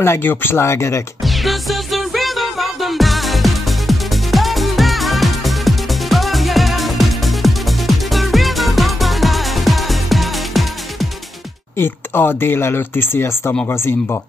a legjobb slágerek. Itt a délelőtti Siesta magazinba.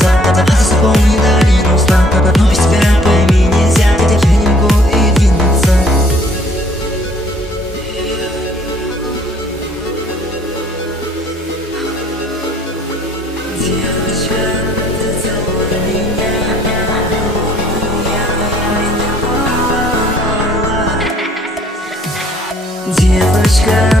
Девочка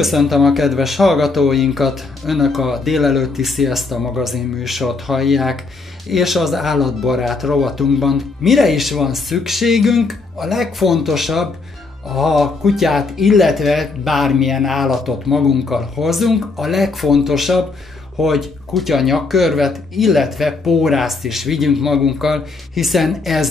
Köszöntöm a kedves hallgatóinkat, Önök a délelőtti Sziaszta magazin műsort hallják, és az állatbarát rovatunkban mire is van szükségünk, a legfontosabb, ha kutyát, illetve bármilyen állatot magunkkal hozunk, a legfontosabb, hogy kutya nyakkörvet, illetve pórázt is vigyünk magunkkal, hiszen ez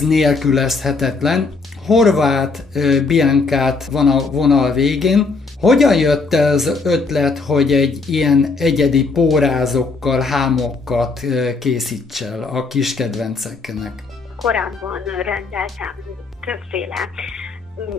nélkülözhetetlen. Horvát Biancát van a vonal végén, hogyan jött ez ötlet, hogy egy ilyen egyedi pórázokkal, hámokat készíts el a kis kedvenceknek? Korábban rendeltem többféle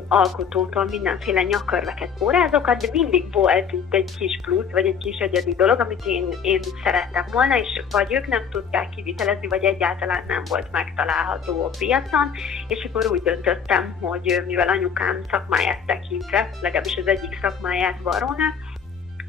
alkotótól mindenféle nyakörveket, órázokat, de mindig volt itt egy kis plusz, vagy egy kis egyedi dolog, amit én, én szerettem volna, és vagy ők nem tudták kivitelezni, vagy egyáltalán nem volt megtalálható a piacon, és akkor úgy döntöttem, hogy mivel anyukám szakmáját tekintve, legalábbis az egyik szakmáját barónő,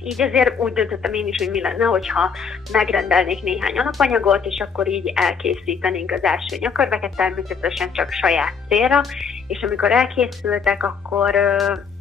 így ezért úgy döntöttem én is, hogy mi lenne, hogyha megrendelnék néhány alapanyagot, és akkor így elkészítenénk az első nyakörveket, természetesen csak saját célra, és amikor elkészültek, akkor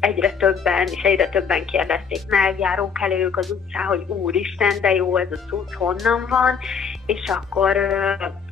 egyre többen, és egyre többen kérdezték meg, járók elők az utcán, hogy úristen, de jó ez a cucc, honnan van, és akkor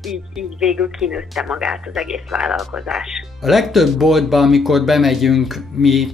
így, így végül kinőtte magát az egész vállalkozás. A legtöbb boltban, amikor bemegyünk mi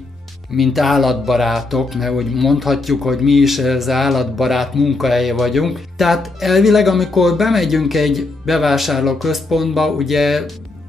mint állatbarátok, mert úgy mondhatjuk, hogy mi is az állatbarát munkahelye vagyunk. Tehát elvileg, amikor bemegyünk egy bevásárló központba, ugye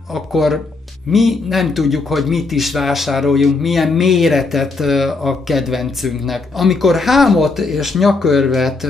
akkor mi nem tudjuk, hogy mit is vásároljunk, milyen méretet a kedvencünknek. Amikor hámot és nyakörvet,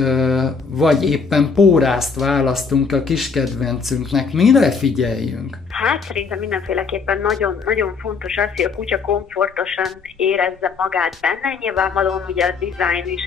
vagy éppen pórázt választunk a kis kedvencünknek, mire figyeljünk? Hát szerintem mindenféleképpen nagyon, nagyon fontos az, hogy a kutya komfortosan érezze magát benne. Nyilvánvalóan ugye a design is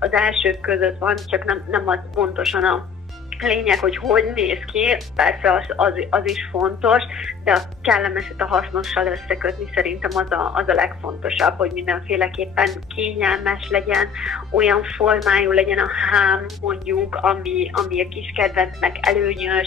az elsők között van, csak nem, nem az pontosan a lényeg, hogy hogy néz ki, persze az, az, az is fontos, de a kellemeset a hasznossal összekötni szerintem az a, az a legfontosabb, hogy mindenféleképpen kényelmes legyen, olyan formájú legyen a hám mondjuk, ami, ami a kis kedvencnek előnyös,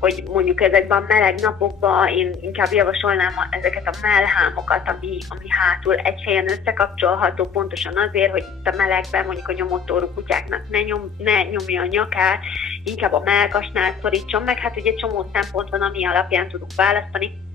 hogy mondjuk ezekben a meleg napokban én inkább javasolnám ezeket a melhámokat, ami, ami hátul egy helyen összekapcsolható, pontosan azért, hogy itt a melegben mondjuk a nyomotórú kutyáknak ne, nyom, ne nyomja a nyakát, inkább a melkasnál szorítson meg, hát ugye csomó szempont van, ami alapján tudunk választani,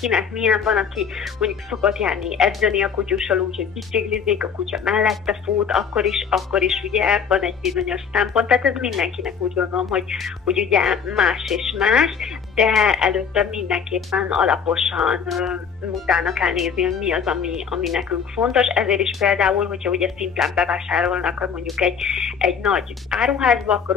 kinek milyen van, aki mondjuk szokott járni edzeni a kutyussal úgy, hogy biciklizik, a kutya mellette fut, akkor is, akkor is ugye van egy bizonyos szempont, tehát ez mindenkinek úgy gondolom, hogy, hogy ugye más és más, de előtte mindenképpen alaposan uh, utána kell nézni, hogy mi az, ami, ami nekünk fontos, ezért is például, hogyha ugye szimplán bevásárolnak mondjuk egy, egy nagy áruházba, akkor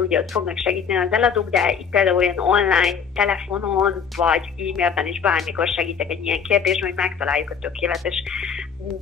ugye ott fognak segíteni az eladók, de itt például olyan online, telefonon, vagy e-mailben is bármikor segít segítek egy ilyen kérdésben, hogy megtaláljuk a tökéletes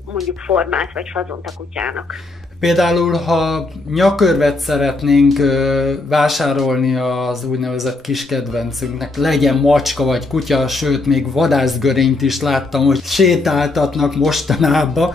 mondjuk formát vagy fazont a kutyának. Például, ha nyakörvet szeretnénk ö, vásárolni az úgynevezett kis kedvencünknek, legyen macska vagy kutya, sőt, még vadászgörényt is láttam, hogy sétáltatnak mostanában.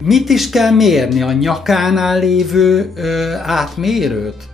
Mit is kell mérni? A nyakánál lévő ö, átmérőt?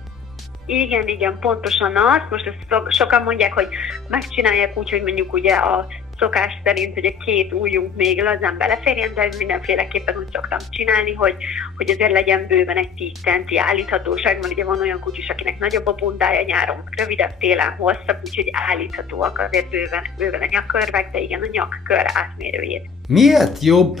Igen, igen, pontosan az. Most ezt sokan mondják, hogy megcsinálják úgy, hogy mondjuk ugye a szokás szerint, hogy a két ujjunk még lazán beleférjen, de mindenféleképpen úgy szoktam csinálni, hogy, hogy azért legyen bőven egy 10 centi állíthatóság, mert ugye van olyan kutyus, akinek nagyobb a bundája nyáron, rövidebb télen hosszabb, úgyhogy állíthatóak azért bőven, bőven a nyakkörvek, de igen, a nyakkör átmérőjét. Miért jobb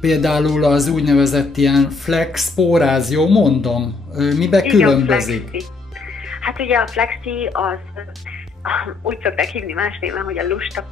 például az úgynevezett ilyen flex póráz, jó mondom? Mibe igen, különbözik? Flexi. Hát ugye a flexi az úgy szokták hívni más néven, hogy a lusta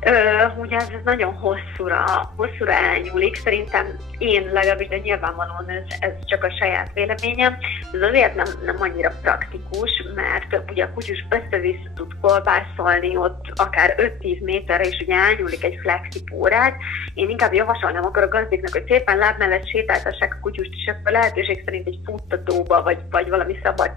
póráz, ugye ez, nagyon hosszúra, hosszúra elnyúlik, szerintem én legalábbis, de nyilvánvalóan ez, ez csak a saját véleményem, ez azért nem, nem annyira praktikus, mert ugye a kutyus össze-vissza tud kolbászolni ott akár 5-10 méterre, és ugye elnyúlik egy flexi pórát. Én inkább javasolnám akkor a gazdiknak, hogy szépen láb mellett sétáltassák a kutyust, és akkor lehetőség szerint egy futtatóba, vagy, vagy valami szabad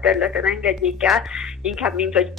területen engedjék el, inkább mint hogy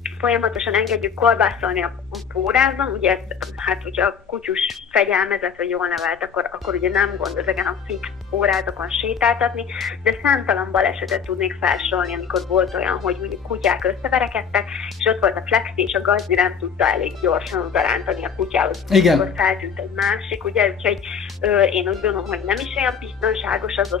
folyamatosan engedjük korbászolni a pórázon, ugye hát hogyha a kutyus fegyelmezett vagy jól nevelt, akkor, akkor ugye nem gond ezeken a fix órázokon sétáltatni, de számtalan balesetet tudnék felsorolni, amikor volt olyan, hogy mondjuk kutyák összeverekedtek, és ott volt a flexi, és a gazdi nem tudta elég gyorsan odarántani a kutyához. Igen. Akkor feltűnt egy másik, ugye, úgyhogy ö, én úgy gondolom, hogy nem is olyan biztonságos az a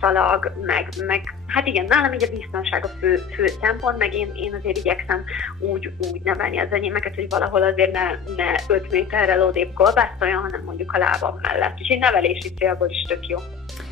szalag, meg, meg hát igen, nálam így a biztonság a fő, fő szempont, meg én, én azért igyekszem úgy úgy nevelni az enyémeket, hogy valahol azért ne, ne 5 méterrel odébb kolbászoljon, hanem mondjuk a lábam mellett. És egy nevelési célból is tök jó.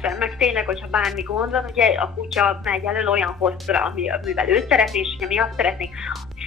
De meg tényleg, hogyha bármi gond van, ugye a kutya megy elő olyan hosszra, ami, amivel ő szeretné, és mi azt szeretnénk,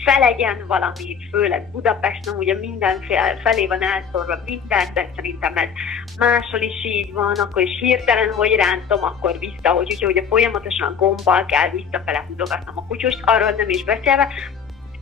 felegyen valami, főleg Budapesten, ugye minden felé van elszorva minden, de szerintem ez máshol is így van, akkor is hirtelen, hogy rántom, akkor vissza, hogy ugye, ugye folyamatosan gombbal kell visszafele húzogatnom a kutyust, arról nem is beszélve,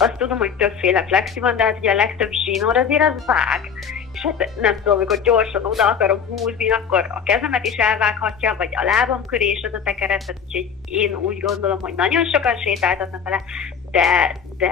azt tudom, hogy többféle flexi van, de hát ugye a legtöbb zsinór azért az vág. És hát nem tudom, amikor gyorsan oda akarok húzni, akkor a kezemet is elvághatja, vagy a lábam köré is az a tekeret, úgyhogy én úgy gondolom, hogy nagyon sokan sétáltatnak vele, de, de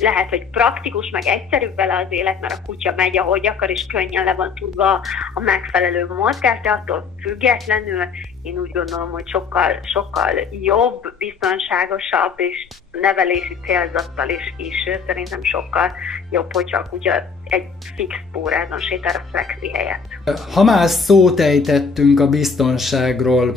lehet, hogy praktikus, meg egyszerűbb vele az élet, mert a kutya megy, ahogy akar, és könnyen le van tudva a megfelelő mozgás, de attól függetlenül én úgy gondolom, hogy sokkal, sokkal jobb, biztonságosabb és nevelési célzattal is, is szerintem sokkal jobb, hogyha a kutya egy fix pórázon sétál a flexi helyett. Ha már szót ejtettünk a biztonságról,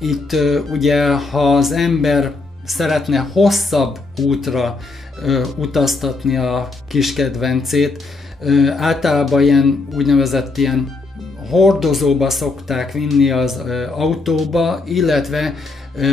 itt ugye, ha az ember szeretne hosszabb útra ö, utaztatni a kis kedvencét, ö, általában ilyen úgynevezett ilyen hordozóba szokták vinni az autóba, illetve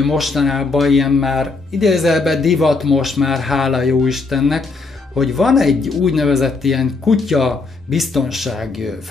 mostanában ilyen már idézelben divat most már, hála jó Istennek, hogy van egy úgynevezett ilyen kutya biztonságjöv.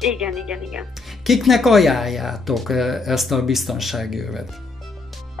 Igen, igen, igen. Kiknek ajánljátok ezt a biztonságjövet?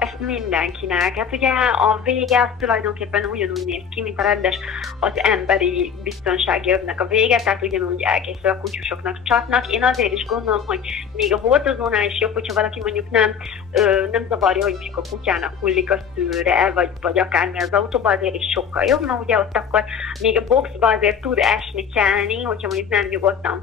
Ezt mindenkinek. Hát ugye a vége az tulajdonképpen ugyanúgy néz ki, mint a rendes az emberi biztonsági övnek a vége, tehát ugyanúgy elkészül a kutyusoknak csatnak. Én azért is gondolom, hogy még a hordozónál is jobb, hogyha valaki mondjuk nem, ö, nem zavarja, hogy mondjuk a kutyának hullik a szőre, vagy, vagy akármi az autóba, azért is sokkal jobb, mert ugye ott akkor még a boxba azért tud esni, kelni, hogyha mondjuk nem nyugodtan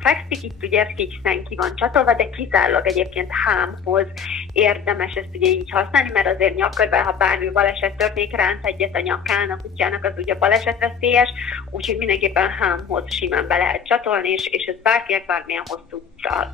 fekszik, itt ugye fixen ki van csatolva, de kizárólag egyébként hámhoz érdemes ezt ugye így használni, mert azért nyakörben, ha bármi baleset történik, ránc egyet a nyakán, a kutyának az ugye balesetveszélyes, úgyhogy mindenképpen hámhoz simán be lehet csatolni, és, és ezt bárkinek bármilyen hosszú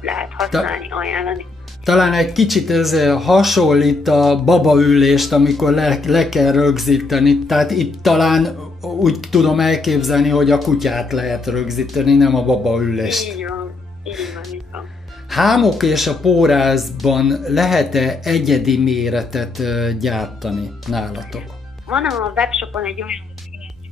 lehet használni, ajánlani. Talán egy kicsit ez hasonlít a babaülést, amikor le, le kell rögzíteni. Tehát itt talán úgy tudom elképzelni, hogy a kutyát lehet rögzíteni, nem a babaülést. Így van, így van, így van. Hámok és a pórázban lehet-e egyedi méretet gyártani nálatok? Van a webshopon egy olyan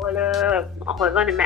ahol, uh, ahol van egy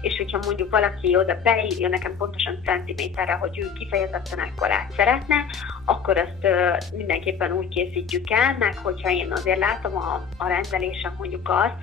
és hogyha mondjuk valaki oda beírja nekem pontosan centiméterre, hogy ő kifejezetten ekkorát szeretne, akkor uh, mindenképpen úgy készítjük el, meg hogyha én azért látom a, a rendelésem mondjuk azt,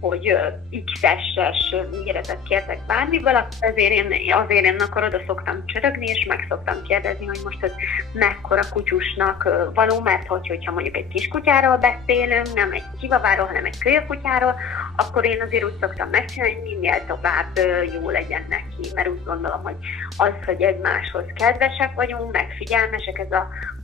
hogy X-es méretet kértek bármiből, azért én, azért én akkor oda szoktam csörögni, és meg szoktam kérdezni, hogy most ez mekkora kutyusnak való, mert hogy, hogyha mondjuk egy kiskutyáról beszélünk, nem egy kivaváról, hanem egy kölyökutyáról, akkor én azért úgy szoktam megcsinálni, hogy minél tovább jó legyen neki, mert úgy gondolom, hogy az, hogy egymáshoz kedvesek vagyunk, meg figyelmesek, ez a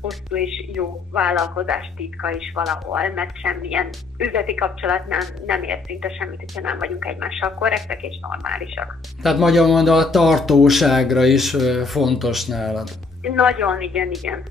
hosszú és jó vállalkozás titka is valahol, mert semmilyen üzleti kapcsolat nem, nem ér szinte semmit, hogyha nem vagyunk egymással korrektek és normálisak. Tehát magyar mondva a tartóságra is fontos nálad. Nagyon, igen, igen.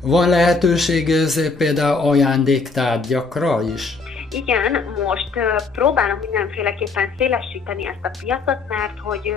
Van lehetőség ez például ajándéktárgyakra is? Igen, most próbálom mindenféleképpen szélesíteni ezt a piacot, mert hogy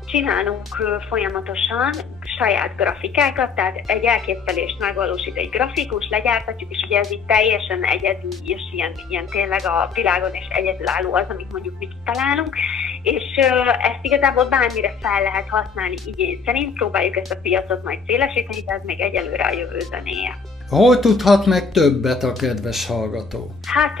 csinálunk folyamatosan saját grafikákat, tehát egy elképzelést megvalósít egy grafikus, legyártatjuk, és ugye ez így teljesen egyedül, és ilyen, ilyen tényleg a világon is egyedülálló az, amit mondjuk mi kitalálunk, és ezt igazából bármire fel lehet használni igény szerint, próbáljuk ezt a piacot majd szélesíteni, de ez még egyelőre a jövő zenéje. Hol tudhat meg többet a kedves hallgató? Hát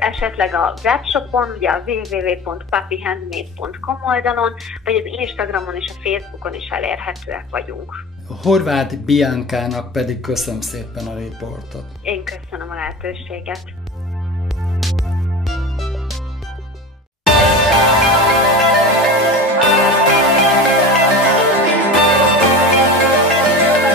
esetleg a webshopon, ugye a www.papihandmade.com oldalon, vagy az Instagramon és a Facebookon is elérhetőek vagyunk. Horváth Biankának pedig köszönöm szépen a riportot. Én köszönöm a lehetőséget.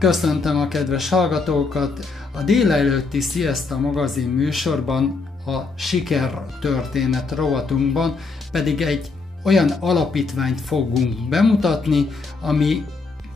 Köszöntöm a kedves hallgatókat! A délelőtti Sziaszta magazin műsorban a sikertörténet rovatunkban pedig egy olyan alapítványt fogunk bemutatni, ami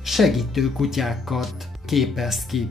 segítő kutyákat képez ki.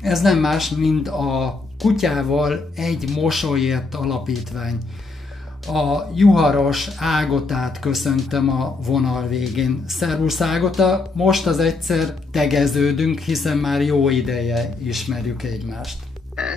Ez nem más, mint a kutyával egy mosolyért alapítvány. A juharos Ágotát köszöntöm a vonal végén. Szervusz Ágota, most az egyszer tegeződünk, hiszen már jó ideje ismerjük egymást.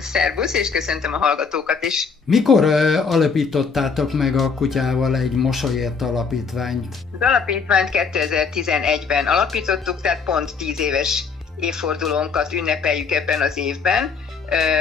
Szervusz, és köszöntöm a hallgatókat is. Mikor alapítottátok meg a kutyával egy mosolyért alapítványt? Az alapítványt 2011-ben alapítottuk, tehát pont 10 éves évfordulónkat ünnepeljük ebben az évben.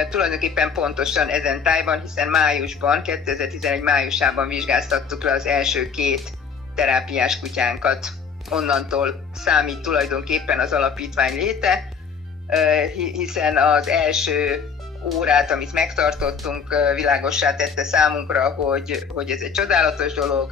Tulajdonképpen pontosan ezen tájban, hiszen májusban, 2011 májusában vizsgáztattuk le az első két terápiás kutyánkat. Onnantól számít tulajdonképpen az alapítvány léte, hiszen az első órát, amit megtartottunk, világossá tette számunkra, hogy, hogy ez egy csodálatos dolog,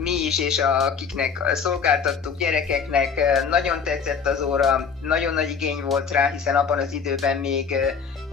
mi is, és akiknek szolgáltattuk gyerekeknek, nagyon tetszett az óra, nagyon nagy igény volt rá, hiszen abban az időben még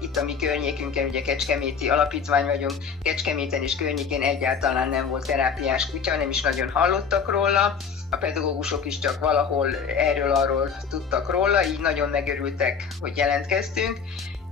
itt a mi környékünkön, ugye Kecskeméti alapítvány vagyunk, Kecskeméten és környékén egyáltalán nem volt terápiás kutya, nem is nagyon hallottak róla, a pedagógusok is csak valahol erről-arról tudtak róla, így nagyon megörültek, hogy jelentkeztünk,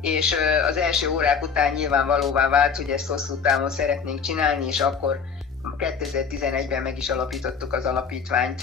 és az első órák után nyilvánvalóvá vált, hogy ezt hosszú távon szeretnénk csinálni, és akkor 2011-ben meg is alapítottuk az alapítványt.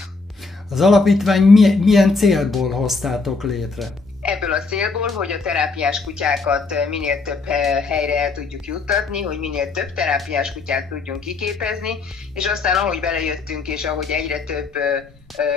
Az alapítvány milyen célból hoztátok létre? Ebből a célból, hogy a terápiás kutyákat minél több helyre el tudjuk juttatni, hogy minél több terápiás kutyát tudjunk kiképezni, és aztán ahogy belejöttünk, és ahogy egyre több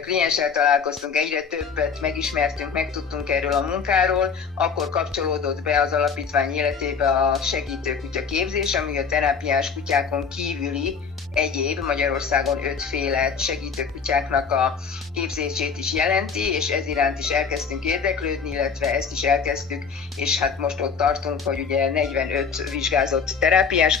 klienssel találkoztunk, egyre többet megismertünk, megtudtunk erről a munkáról, akkor kapcsolódott be az alapítvány életébe a segítőkutya képzés, ami a terápiás kutyákon kívüli egyéb Magyarországon ötféle segítőkutyáknak a képzését is jelenti, és ez iránt is elkezdtünk érdeklődni, illetve ezt is elkezdtük, és hát most ott tartunk, hogy ugye 45 vizsgázott terápiás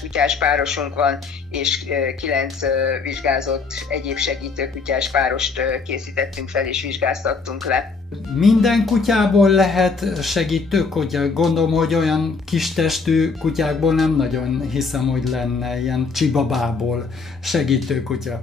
kutyás párosunk van, és 9 vizsgázott egyéb segítőkutyás párost készítettünk fel, és vizsgáztattunk le. Minden kutyából lehet segítő kutya. Gondolom, hogy olyan kis testű kutyákból nem nagyon hiszem, hogy lenne ilyen csibabából segítő kutya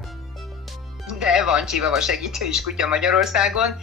de van csivava segítő is kutya Magyarországon,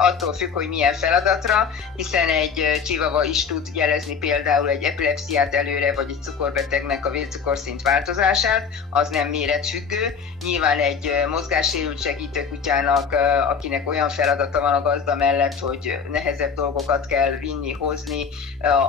attól függ, hogy milyen feladatra, hiszen egy csivava is tud jelezni például egy epilepsziát előre, vagy egy cukorbetegnek a vércukorszint változását, az nem méretfüggő. Nyilván egy mozgássérült segítő kutyának, akinek olyan feladata van a gazda mellett, hogy nehezebb dolgokat kell vinni, hozni,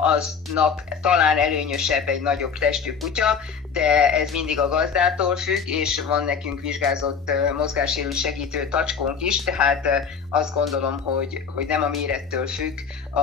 aznak talán előnyösebb egy nagyobb testű kutya, de ez mindig a gazdától függ, és van nekünk vizsgázott mozgássérült segítő tacskónk is, tehát azt gondolom, hogy, hogy nem a mérettől függ a,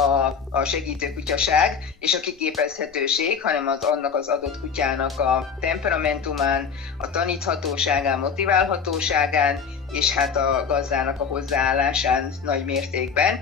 a segítő kutyaság és a kiképezhetőség, hanem az annak az adott kutyának a temperamentumán, a taníthatóságán, motiválhatóságán, és hát a gazdának a hozzáállásán nagy mértékben.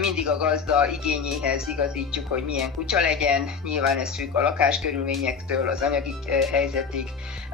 Mindig a gazda igényéhez igazítjuk, hogy milyen kutya legyen. Nyilván ez függ a lakáskörülményektől, az anyagi helyzetig,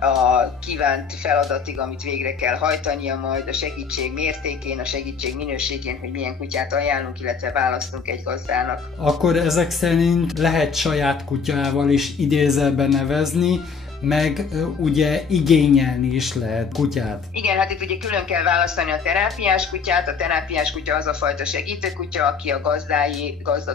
a kívánt feladatig, amit végre kell hajtania, majd a segítség mértékén, a segítség minőségén, hogy milyen kutyát ajánlunk, illetve választunk egy gazdának. Akkor ezek szerint lehet saját kutyával is idézelbe nevezni, meg ugye igényelni is lehet kutyát. Igen, hát itt ugye külön kell választani a terápiás kutyát. A terápiás kutya az a fajta segítő kutya, aki a gazdái, gazda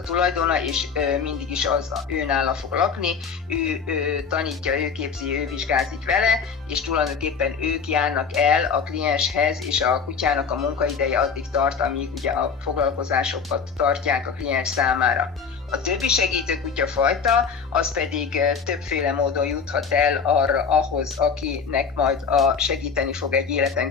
tulajdona, és ö, mindig is az ő nála fog lakni. Ő, ő tanítja, ő képzi, ő vizsgázik vele, és tulajdonképpen ők járnak el a klienshez, és a kutyának a munkaideje addig tart, amíg ugye a foglalkozásokat tartják a kliens számára. A többi segítő fajta, az pedig többféle módon juthat el arra, ahhoz, akinek majd a segíteni fog egy életen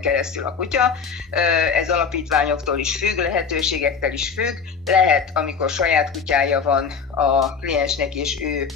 keresztül a kutya. Ez alapítványoktól is függ, lehetőségektől is függ. Lehet, amikor saját kutyája van a kliensnek, és ő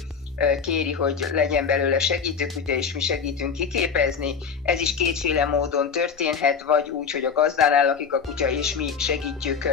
kéri, hogy legyen belőle segítőkutya, és mi segítünk kiképezni. Ez is kétféle módon történhet, vagy úgy, hogy a gazdánál lakik a kutya, és mi segítjük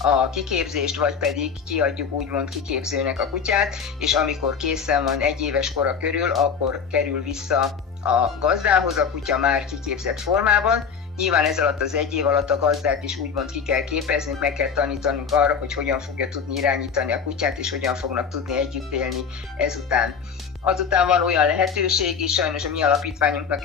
a kiképzést, vagy pedig kiadjuk úgymond kiképzőnek a kutyát, és amikor készen van egy éves kora körül, akkor kerül vissza a gazdához a kutya már kiképzett formában, Nyilván ez alatt az egy év alatt a gazdát is úgymond ki kell képezni, meg kell tanítanunk arra, hogy hogyan fogja tudni irányítani a kutyát, és hogyan fognak tudni együtt élni ezután. Azután van olyan lehetőség is, sajnos a mi alapítványunknak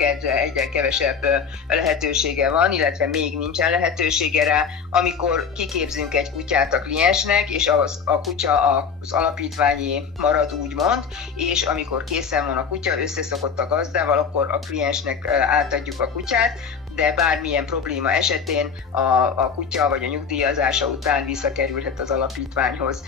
egyre, egyre kevesebb lehetősége van, illetve még nincsen lehetősége rá, amikor kiképzünk egy kutyát a kliensnek, és az, a kutya az alapítványé marad úgymond, és amikor készen van a kutya, összeszokott a gazdával, akkor a kliensnek átadjuk a kutyát, de bármilyen probléma esetén a, a kutya vagy a nyugdíjazása után visszakerülhet az alapítványhoz.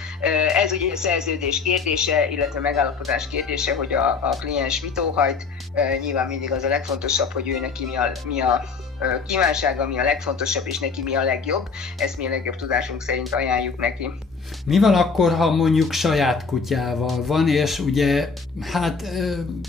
Ez ugye a szerződés kérdése, illetve megállapodás kérdése, hogy a, a kliens mit óhajt. Nyilván mindig az a legfontosabb, hogy ő neki mi a, mi a kívánsága, mi a legfontosabb, és neki mi a legjobb. Ezt mi a legjobb tudásunk szerint ajánljuk neki. Mi van akkor, ha mondjuk saját kutyával van, és ugye, hát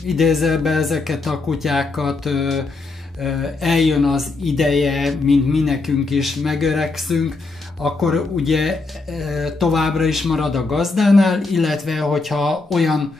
idézel be ezeket a kutyákat, eljön az ideje, mint mi nekünk is megöregszünk, akkor ugye továbbra is marad a gazdánál, illetve hogyha olyan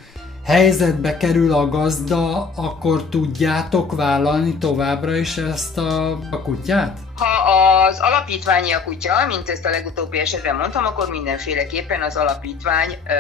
helyzetbe kerül a gazda, akkor tudjátok vállalni továbbra is ezt a, a kutyát? Ha az alapítványi a kutya, mint ezt a legutóbbi esetben mondtam, akkor mindenféleképpen az alapítvány ö,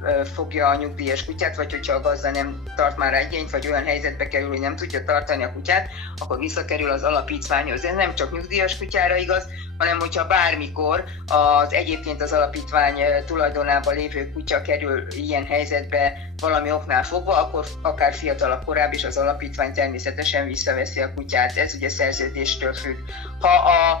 ö, fogja a nyugdíjas kutyát, vagy hogyha a gazda nem tart már igényt, vagy olyan helyzetbe kerül, hogy nem tudja tartani a kutyát, akkor visszakerül az alapítványhoz. Ez nem csak nyugdíjas kutyára igaz, hanem hogyha bármikor az egyébként az alapítvány tulajdonában lévő kutya kerül ilyen helyzetbe valami oknál fogva, akkor akár fiatalabb korábbi is az alapítvány természetesen visszaveszi a kutyát. Ez ugye szerződéstől függ. Ha a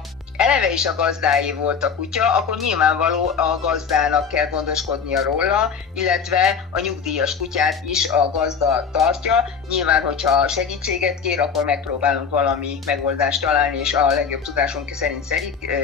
eleve is a gazdáé volt a kutya, akkor nyilvánvaló a gazdának kell gondoskodnia róla, illetve a nyugdíjas kutyát is a gazda tartja. Nyilván, hogyha segítséget kér, akkor megpróbálunk valami megoldást találni, és a legjobb tudásunk szerint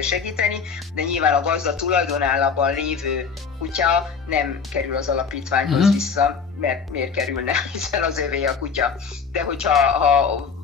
segíteni, de nyilván a gazda tulajdonállapban lévő kutya nem kerül az alapítványhoz uh-huh. vissza, mert miért kerülne, hiszen az övé a kutya. De hogyha ha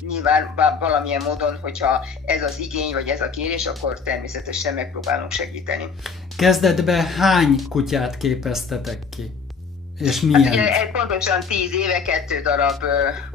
nyilván valamilyen módon, hogyha ez az igény, vagy ez a kérés, akkor természetesen megpróbálunk segíteni. Kezdetben hány kutyát képeztetek ki? És milyen? Hát ugye, pontosan 10 éve kettő darab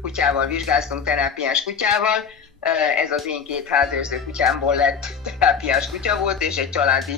kutyával vizsgáztunk, terápiás kutyával. Ez az én két házőrző kutyámból lett terápiás kutya volt, és egy családi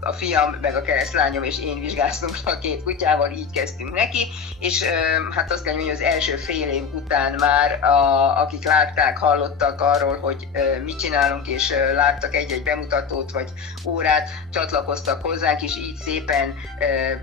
a fiam, meg a keresztlányom és én vizsgáztunk a két kutyával, így kezdtünk neki, és hát azt kell mondani, hogy az első fél év után már, a, akik látták, hallottak arról, hogy mit csinálunk, és láttak egy-egy bemutatót vagy órát, csatlakoztak hozzánk, és így szépen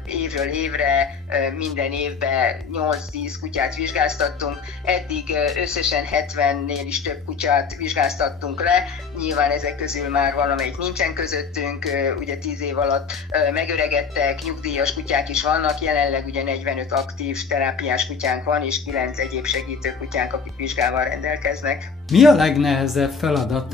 évről évre minden évben 8-10 kutyát vizsgáztattunk. Eddig összesen 70-nél is több kutyát vizsgáztattunk le, nyilván ezek közül már valamelyik nincsen közöttünk, ugye 10 év alatt megöregedtek, nyugdíjas kutyák is vannak, jelenleg ugye 45 aktív terápiás kutyánk van, és 9 egyéb segítő kutyánk, akik vizsgával rendelkeznek. Mi a legnehezebb feladat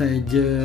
egy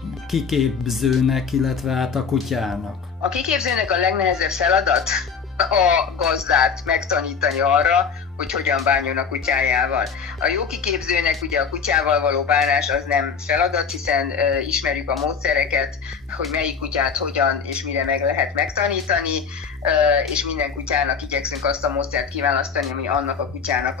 kiképzőnek, illetve hát a kutyának? A kiképzőnek a legnehezebb feladat a gazdát megtanítani arra, hogy hogyan bánjon a kutyájával. A jó kiképzőnek ugye a kutyával való bánás az nem feladat, hiszen uh, ismerjük a módszereket, hogy melyik kutyát hogyan és mire meg lehet megtanítani, uh, és minden kutyának igyekszünk azt a módszert kiválasztani, ami annak a kutyának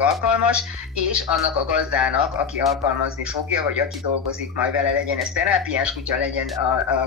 alkalmas, és annak a gazdának, aki alkalmazni fogja, vagy aki dolgozik majd vele, legyen ez terápiás kutya, legyen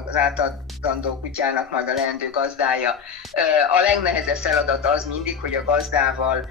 az átadandó kutyának majd a leendő gazdája. Uh, a legnehezebb feladat az mindig, hogy a gazdával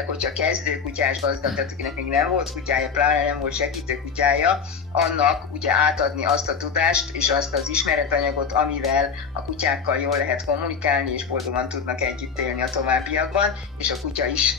főleg, hogyha kezdő kutyás gazdag, tehát akinek még nem volt kutyája, pláne nem volt segítő kutyája, annak ugye átadni azt a tudást és azt az ismeretanyagot, amivel a kutyákkal jól lehet kommunikálni, és boldogan tudnak együtt élni a továbbiakban, és a kutya is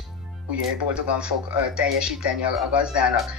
ugye boldogan fog teljesíteni a, gazdának.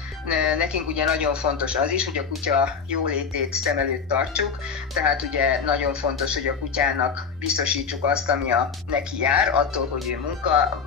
Nekünk ugye nagyon fontos az is, hogy a kutya jólétét szem előtt tartsuk, tehát ugye nagyon fontos, hogy a kutyának biztosítsuk azt, ami a neki jár, attól, hogy ő munka,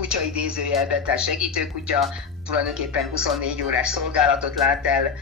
kutya idézőjelben, tehát segítő kutya, tulajdonképpen 24 órás szolgálatot lát el ö,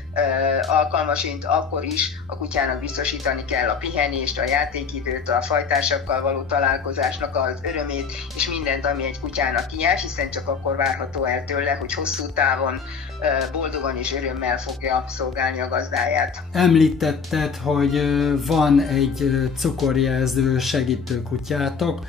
alkalmasint, akkor is a kutyának biztosítani kell a pihenést, a játékidőt, a fajtársakkal való találkozásnak az örömét, és mindent, ami egy kutyának jár, hiszen csak akkor várható el tőle, hogy hosszú távon ö, boldogan és örömmel fogja szolgálni a gazdáját. Említetted, hogy van egy cukorjelző segítő kutyátok,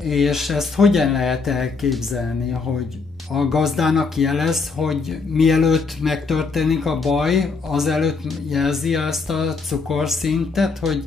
és ezt hogyan lehet elképzelni, hogy a gazdának jelez, hogy mielőtt megtörténik a baj, azelőtt jelzi ezt a cukorszintet, hogy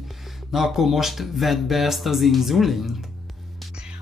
na akkor most vedd be ezt az inzulint?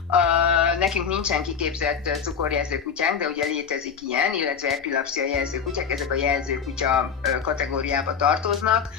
Uh, nekünk nincsen kiképzett cukorjelző kutyánk, de ugye létezik ilyen, illetve epilepsia jelző kutyák, ezek a jelző kutya kategóriába tartoznak.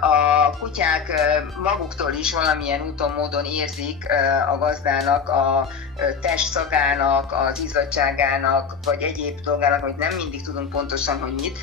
A kutyák maguktól is valamilyen úton, módon érzik a gazdának a testszagának, az izzadságának, vagy egyéb dolgának, hogy nem mindig tudunk pontosan, hogy mit,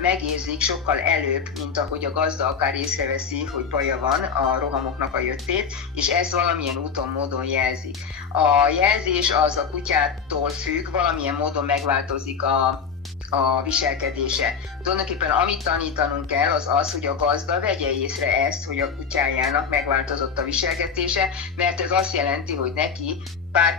megérzik sokkal előbb, mint ahogy a gazda akár észreveszi, hogy baja van a rohamoknak a jöttét, és ez valamilyen úton, módon jelzik. A jelzés az a kutyától függ, valamilyen módon megváltozik a a viselkedése. Tulajdonképpen amit tanítanunk kell, az az, hogy a gazda vegye észre ezt, hogy a kutyájának megváltozott a viselkedése, mert ez azt jelenti, hogy neki pár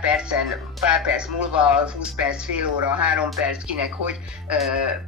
percen, pár perc múlva, 20 perc, fél óra, három perc, kinek hogy, ö,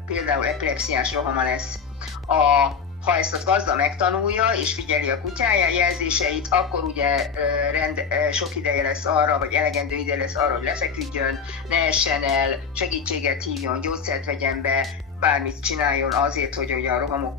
például epilepsziás rohama lesz. A ha ezt a gazda megtanulja és figyeli a kutyája jelzéseit, akkor ugye rend, sok ideje lesz arra, vagy elegendő ideje lesz arra, hogy lefeküdjön, ne essen el, segítséget hívjon, gyógyszert vegyen be, bármit csináljon azért, hogy, hogy a rohamok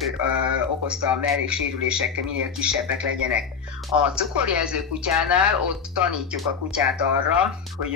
okozta melléksérülések minél kisebbek legyenek. A cukorjelző kutyánál ott tanítjuk a kutyát arra, hogy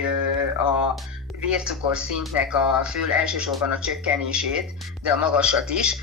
a vércukor szintnek a föl elsősorban a csökkenését, de a magasat is,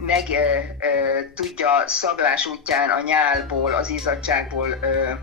meg e, tudja szaglás útján a nyálból, az izzadságból e,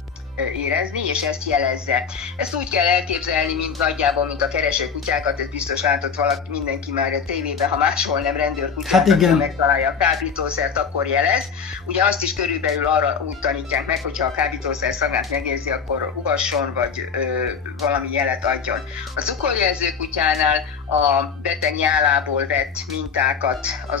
érezni, és ezt jelezze. Ezt úgy kell elképzelni, mint nagyjából, mint a kereső kutyákat, ez biztos látott valaki, mindenki már a tévében, ha máshol nem rendőrkutyát, hát igen. megtalálja a kábítószert, akkor jelez. Ugye azt is körülbelül arra úgy tanítják meg, hogyha a kábítószer szagát megérzi, akkor ugasson, vagy ö, valami jelet adjon. A cukorjelző kutyánál a beteg nyálából vett mintákat az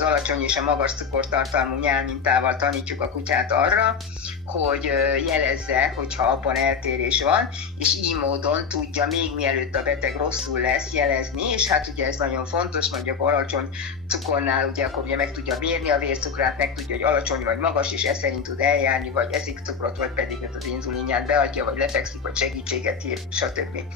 alacsony és a magas cukortartalmú nyálmintával tanítjuk a kutyát arra, hogy jelezze, hogyha abban eltérés van, és így módon tudja még mielőtt a beteg rosszul lesz jelezni, és hát ugye ez nagyon fontos, mondjuk alacsony cukornál ugye akkor ugye meg tudja mérni a vércukrát, meg tudja, hogy alacsony vagy magas, és ez szerint tud eljárni, vagy eszik cukrot, vagy pedig az inzulinját beadja, vagy lefekszik, vagy segítséget ír, stb.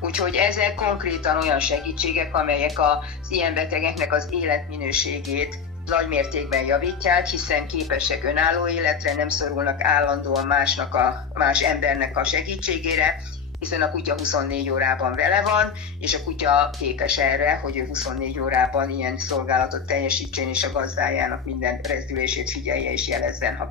Úgyhogy ezek konkrétan olyan segítségek, amelyek az ilyen betegeknek az életminőségét nagy mértékben javítják, hiszen képesek önálló életre, nem szorulnak állandóan másnak a, más embernek a segítségére, hiszen a kutya 24 órában vele van, és a kutya képes erre, hogy ő 24 órában ilyen szolgálatot teljesítsen, és a gazdájának minden rezdülését figyelje és jelezzen, ha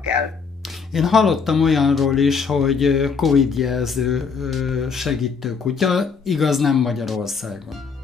kell. Én hallottam olyanról is, hogy Covid jelző segítő kutya, igaz nem Magyarországon.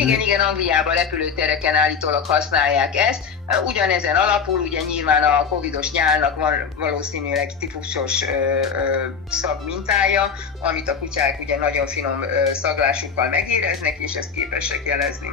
Igen, igen, Angliában repülőtereken állítólag használják ezt. Ugyanezen alapul, ugye nyilván a covidos nyálnak van valószínűleg típusos ö, ö, szag mintája, amit a kutyák ugye nagyon finom ö, szaglásukkal megéreznek, és ezt képesek jelezni.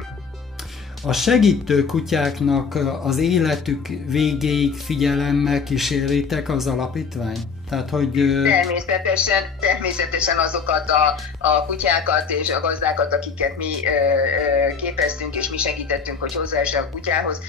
A segítő kutyáknak az életük végéig figyelemmel kíséritek az alapítvány? Tehát, hogy... Természetesen, természetesen azokat a, a kutyákat és a gazdákat, akiket mi ö, ö, képeztünk és mi segítettünk, hogy hozzáesse a kutyához,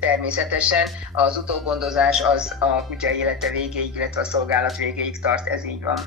természetesen az utógondozás az a kutya élete végéig, illetve a szolgálat végéig tart, ez így van.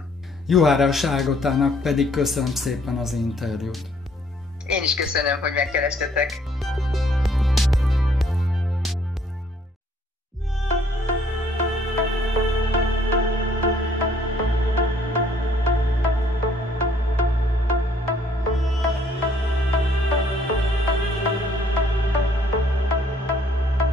Juhára Ágotának pedig köszönöm szépen az interjút. Én is köszönöm, hogy megkerestetek.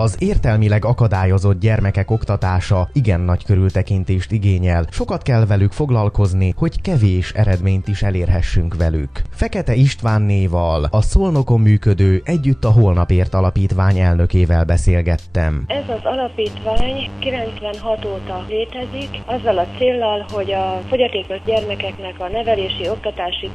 Az értelmileg akadályozott gyermekek oktatása igen nagy körültekintést igényel. Sokat kell velük foglalkozni, hogy kevés eredményt is elérhessünk velük. Fekete Istvánnéval, a Szolnokon működő Együtt a Holnapért alapítvány elnökével beszélgettem. Ez az alapítvány 96 óta létezik, azzal a céllal, hogy a fogyatékos gyermekeknek a nevelési, oktatási,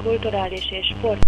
kulturális és sport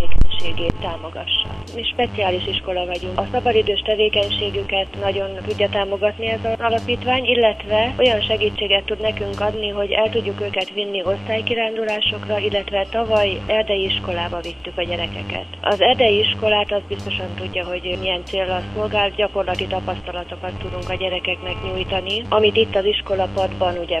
tevékenységét támogassa. Mi speciális iskola vagyunk. A szabadidős tevékenységüket nagyon tudja támogatni ez az alapítvány, illetve olyan segítséget tud nekünk adni, hogy el tudjuk őket vinni osztálykirándulásokra, illetve tavaly erdei iskolába vittük a gyerekeket. Az erdei iskolát az biztosan tudja, hogy milyen célra szolgál, gyakorlati tapasztalatokat tudunk a gyerekeknek nyújtani. Amit itt az iskolapadban ugye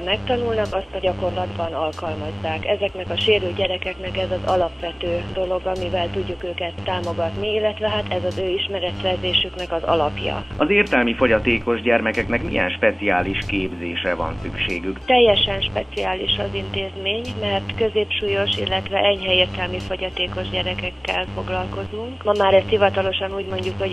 megtanulnak, azt a gyakorlatban alkalmazzák. Ezeknek a sérült gyerekeknek ez az alapvető dolog, amivel tudjuk őket támogatni, illetve hát ez az ő ismeretszerzésüknek az alapja. Az értelmi fogyatékos gyermekeknek milyen speciális képzésre van szükségük? Teljesen speciális az intézmény, mert középsúlyos, illetve enyhe értelmi fogyatékos gyerekekkel foglalkozunk. Ma már ezt hivatalosan úgy mondjuk, hogy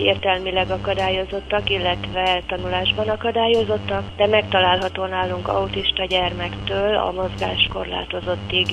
értelmileg akadályozottak, illetve tanulásban akadályozottak, de megtalálható nálunk autista gyermektől a mozgáskorlátozottig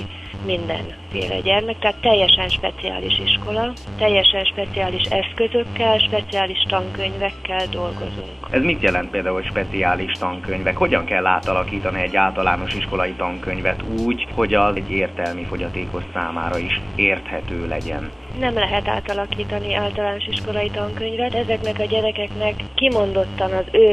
mindenféle gyermek, tehát teljesen speciális iskola, teljesen speciális eszközökkel, speciális tankönyvekkel dolgozunk. Ez mit jelent például, speciális tankönyvek? Hogyan kell átalakítani egy általános iskolai tankönyvet úgy, hogy az egy értelmi fogyatékos számára is érthető legyen? Nem lehet átalakítani általános iskolai tankönyvet, ezeknek a gyerekeknek kimondottan az ő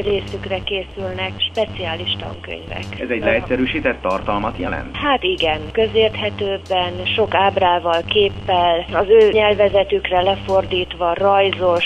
részükre készülnek speciális tankönyvek. Ez egy leegyszerűsített tartalmat jelent? Hát igen, közérthetőbben, sok ábrával, képpel, az ő nyelvezetükre lefordítva, rajzos,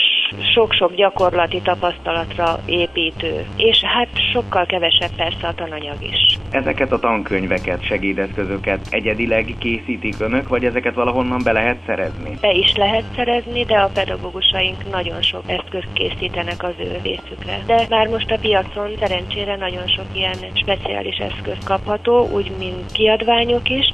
sok-sok gyakorlati tapasztalatra építő, és hát sokkal kevesebb persze a tananyag is. Ezeket a tankönyveket, segédeszközöket egyedileg készítik önök, vagy ezeket valahonnan be lehet szerezni? Be is lehet szerezni, de a pedagógusaink nagyon sok eszközt készítenek az ő részükre. De már most a piacon szerencsére nagyon sok ilyen speciális eszköz kapható, úgy mint kiadványok is,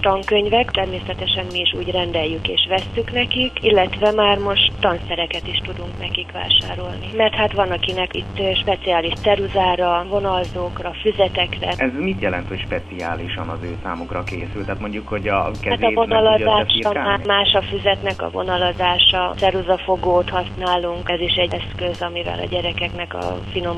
tankönyvek, természetesen mi is úgy rendeljük és vesszük nekik, illetve már most tanszereket is tudunk nekik vásárolni. Mert hát van akinek itt speciális ceruzára, vonalzókra, füzetekre. Ez mit jelent, hogy speciálisan az ő számukra készült? Tehát mondjuk, hogy a kezét Hát a vonalazása már más a füzetnek a vonalazása, ceruzafogót használunk, ez is egy eszköz, amivel a gyerekeknek a finom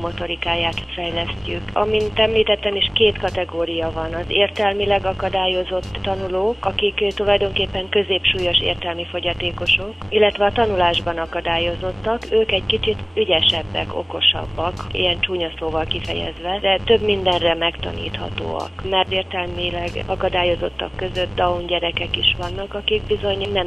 motorikáját fejlesztjük. Amint említettem is, két kategória van. Az értelmileg akadályozott tanulók, akik tulajdonképpen középsúlyos értelmi fogyatékosok, illetve a tanulásban akadályozottak, ők egy kicsit ügyesebbek, okosabbak, ilyen csúnya szóval kifejezve, de több mindenre megtaníthatóak. Mert értelmileg akadályozottak között Down gyerekek is vannak, akik bizony nem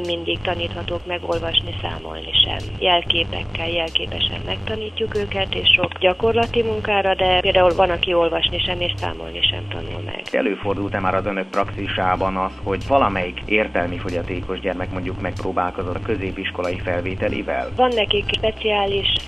mindig taníthatók meg olvasni, számolni sem. Jelképekkel, jelképesen megtanítjuk őket, és sok gyakorlati munkára, de például van, aki olvasni sem és számolni sem tanul meg. Előfordult-e már az önök praxisában az, hogy valamelyik értelmi fogyatékos gyermek mondjuk megpróbálkozott a középiskolai felvételével? Van nekik speciális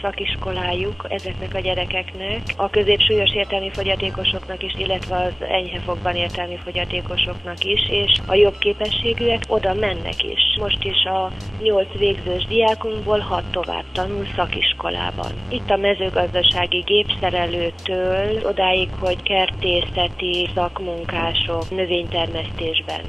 szakiskolájuk ezeknek a gyerekeknek, a középsúlyos értelmi fogyatékosoknak is, illetve az enyhe fogban értelmi fogyatékosoknak is, és a jobb képességűek oda mennek is. Most is a nyolc végzős diákunkból hat tovább tanul szakiskolában. Itt a mezőgazdasági gépszerelőtől odáig, hogy kertészeti szakmunkások, növénytermesztésben,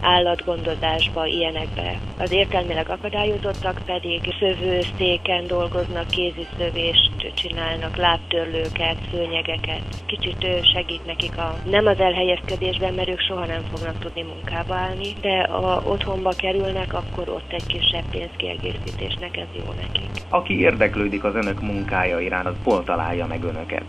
állatgondozásba, ilyenekbe. Az értelmileg akadályozottak pedig szövőszéken dolgoznak, kéziszövést csinálnak, lábtörlőket, szőnyegeket. Kicsit segít nekik a, nem az elhelyezkedésben, mert ők soha nem fognak tudni munkába állni, de ha otthonba kerülnek, akkor ott egy kisebb pénzkiegészítésnek ez jó nekik. Aki érdeklődik az önök munkája iránt, az hol találja meg önöket?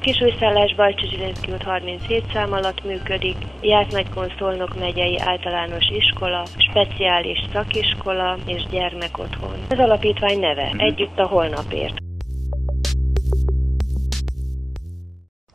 Kisújszállás Bajcsi Zsilinszki út 37 szám alatt működik, Jászmegykon Szolnok megyei általános iskola, speciális szakiskola és gyermekotthon. Az alapítvány neve, együtt a holnapért.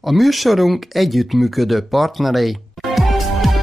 A műsorunk együttműködő partnerei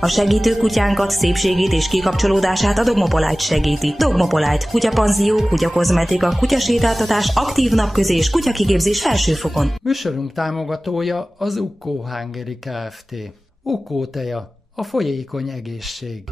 a segítő kutyánkat, szépségét és kikapcsolódását a Dogmopolite segíti. Dogmopolite, kutyapanzió, kutyakozmetika, kutyasétáltatás, aktív napközés, kutyakigépzés felsőfokon. Műsorunk támogatója az Ukkó Hungary Kft. Ukkó teja, a folyékony egészség.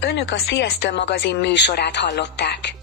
Önök a Sziasztő magazin műsorát hallották.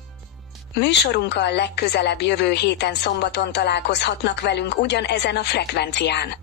Műsorunkkal legközelebb jövő héten szombaton találkozhatnak velünk ugyanezen a frekvencián.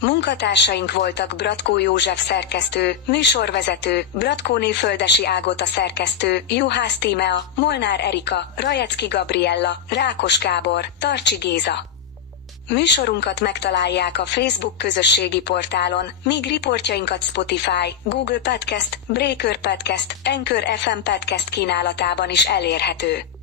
Munkatársaink voltak Bratkó József szerkesztő, műsorvezető, Bratkóné Földesi Ágota szerkesztő, Juhász Tímea, Molnár Erika, Rajecki Gabriella, Rákos Gábor, Tarcsi Géza. Műsorunkat megtalálják a Facebook közösségi portálon, míg riportjainkat Spotify, Google Podcast, Breaker Podcast, Anchor FM Podcast kínálatában is elérhető.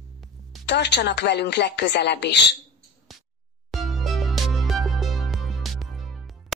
Tartsanak velünk legközelebb is!